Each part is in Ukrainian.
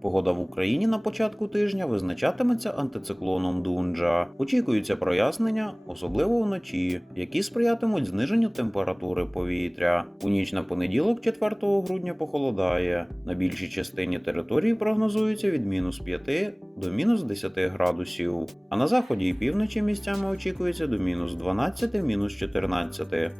Погода в Україні на початку тижня визначатиметься антициклоном Дунджа. Очікуються прояснення, особливо вночі, які сприятимуть зниженню температури повітря. У ніч на понеділок, 4 грудня, похолодає. На більшій частині території прогнозується від мінус 5 до мінус 10 градусів. А на заході і півночі місцями очікується до мінус 12, мінус 14.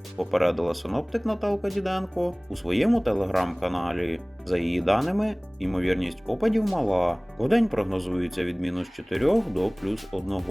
Попередила синоптик Наталка Діденко у своєму телеграм-каналі. За її даними, ймовірність опадів мала. Вдень прогнозується від мінус 4 до плюс 1,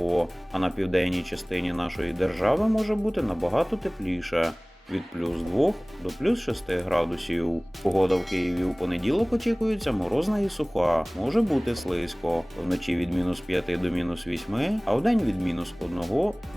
а на південній частині нашої держави може бути набагато тепліше. Від плюс 2 до плюс 6 градусів. Погода в Києві у понеділок очікується морозна і суха, може бути слизько. Вночі від мінус 5 до мінус 8, а вдень від мінус 1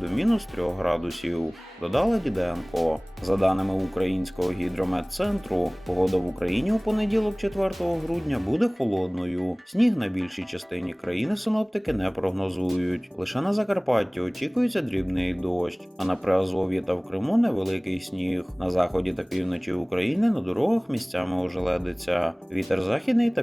до мінус 3 градусів. Додала Діденко. За даними Українського гідрометцентру, погода в Україні у понеділок, 4 грудня, буде холодною. Сніг на більшій частині країни синоптики не прогнозують. Лише на Закарпатті очікується дрібний дощ, а на Приазов'ї та в Криму невеликий сніг. На заході та півночі України на дорогах місцями ожеледиться. Вітер західний та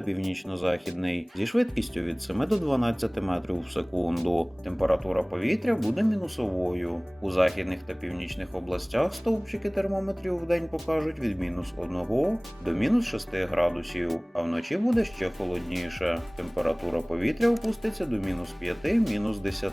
північно-західний зі швидкістю від 7 до 12 метрів в секунду. Температура повітря буде мінусовою. У західних та північних областях стовпчики термометрів в день покажуть від мінус 1 до мінус 6 градусів, а вночі буде ще холодніше. Температура повітря опуститься до мінус 5, мінус 10.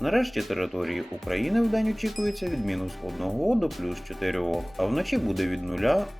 Нарешті території України в день очікується від мінус 1 до плюс 4, а вночі буде від 0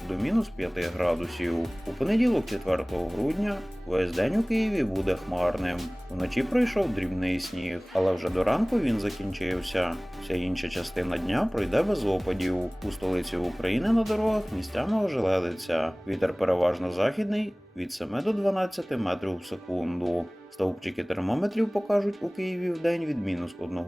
до мінус 5 градусів. У понеділок, 4 грудня, весь день у Києві буде хмарним. Вночі пройшов дрібний сніг, але вже до ранку він закінчився. Вся інша частина дня пройде без опадів. У столиці України на дорогах місцями ожеледиться. Вітер переважно західний від 7 до 12 метрів в секунду. Стовпчики термометрів покажуть у Києві в день від мінус 1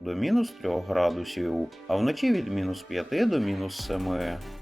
до мінус 3 градусів, а вночі від мінус 5 до мінус 7.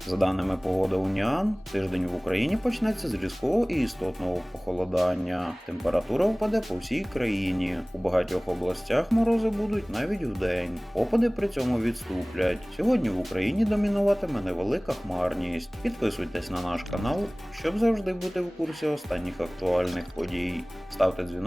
За даними погоди Уніан, тиждень в Україні почнеться з різкого і істотного похолодання. Температура впаде по всій країні. У багатьох областях морози будуть навіть вдень. Опади при цьому відступлять. Сьогодні в Україні домінуватиме невелика хмарність. Підписуйтесь на наш канал, щоб завжди бути в курсі останніх актуальних подій. Ставте